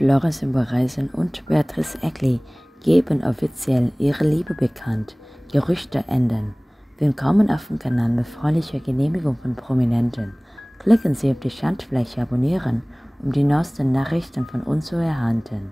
Florence Bereisen und Beatrice Egli geben offiziell ihre Liebe bekannt. Gerüchte enden. Willkommen auf dem Kanal mit freundlicher Genehmigung von Prominenten. Klicken Sie auf die Schandfläche Abonnieren, um die neuesten Nachrichten von uns zu erhalten.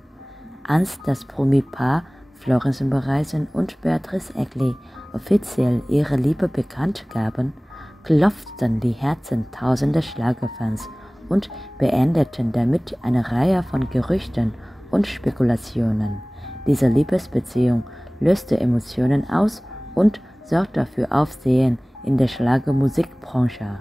Als das Promi-Paar Florence Bereisen und Beatrice Egli offiziell ihre Liebe bekannt gaben, klopften die Herzen tausender Schlagerfans und beendeten damit eine Reihe von Gerüchten und Spekulationen. Diese Liebesbeziehung löste Emotionen aus und sorgte für Aufsehen in der Schlagermusikbranche.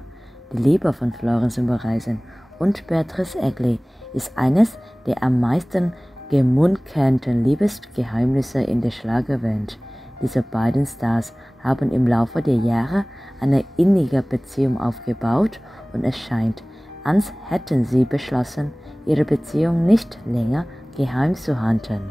Die Liebe von Florence Bereisen und Beatrice Egli ist eines der am meisten gemunkelten Liebesgeheimnisse in der Schlagerwelt. Diese beiden Stars haben im Laufe der Jahre eine innige Beziehung aufgebaut und es scheint, als hätten sie beschlossen, ihre Beziehung nicht länger geheim zu halten.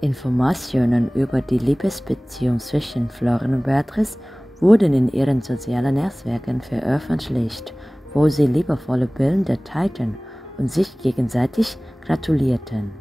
Informationen über die Liebesbeziehung zwischen Florian und Beatrice wurden in ihren sozialen Netzwerken veröffentlicht, wo sie liebevolle Bilder teilten und sich gegenseitig gratulierten.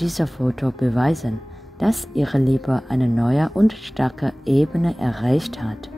Diese Fotos beweisen, dass ihre Liebe eine neue und starke Ebene erreicht hat.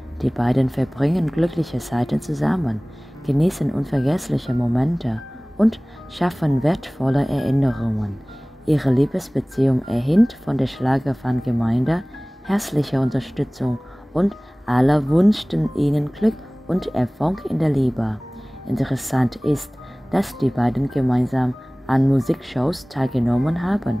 Die beiden verbringen glückliche Zeiten zusammen, genießen unvergessliche Momente und schaffen wertvolle Erinnerungen. Ihre Liebesbeziehung erhielt von der Schlagerfangemeinde herzliche Unterstützung und alle wünschten ihnen Glück und Erfolg in der Liebe. Interessant ist, dass die beiden gemeinsam an Musikshows teilgenommen haben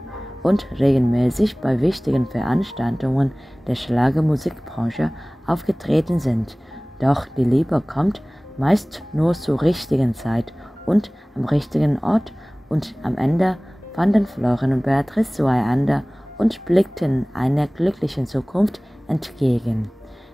und regelmäßig bei wichtigen Veranstaltungen der Schlagermusikbranche aufgetreten sind. Doch die Liebe kommt meist nur zur richtigen Zeit und am richtigen Ort und am Ende fanden Florian und Beatrice zueinander und blickten einer glücklichen Zukunft entgegen.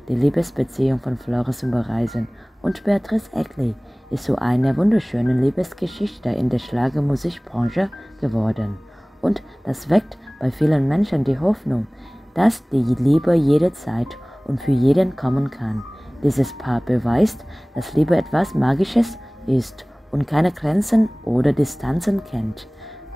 Die Liebesbeziehung von Flores und Bereisen und Beatrice Eckley ist zu einer wunderschönen Liebesgeschichte in der Schlagermusikbranche geworden. Und das weckt bei vielen Menschen die Hoffnung, dass die Liebe jederzeit und für jeden kommen kann. Dieses Paar beweist, dass Liebe etwas Magisches ist und keine Grenzen oder Distanzen kennt.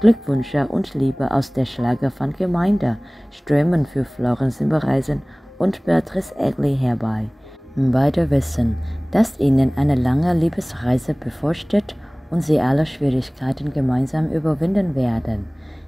Glückwünsche und Liebe aus der Schlagerfan-Gemeinde strömen für Florence Simbereisen und Beatrice Egli herbei. Beide wissen, dass ihnen eine lange Liebesreise bevorsteht und sie alle Schwierigkeiten gemeinsam überwinden werden.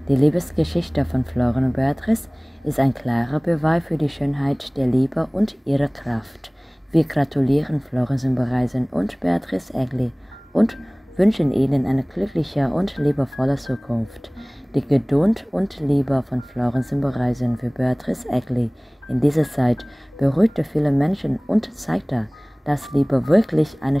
Die Liebesgeschichte von Florian und Beatrice ist ein klarer Beweis für die Schönheit der Liebe und ihre Kraft. Wir gratulieren Florian Bereisen und Beatrice Egli und wünschen ihnen eine glückliche und liebevolle Zukunft. Die Geduld und Liebe von Florence Bereisen für Beatrice Egli in dieser Zeit beruhigte viele Menschen und zeigte, dass Liebe wirklich eine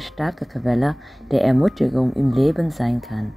starke Quelle der Ermutigung im Leben sein kann.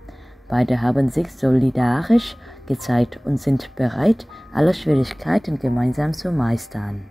Beide haben sich solidarisch gezeigt und sind bereit, alle Schwierigkeiten gemeinsam zu meistern.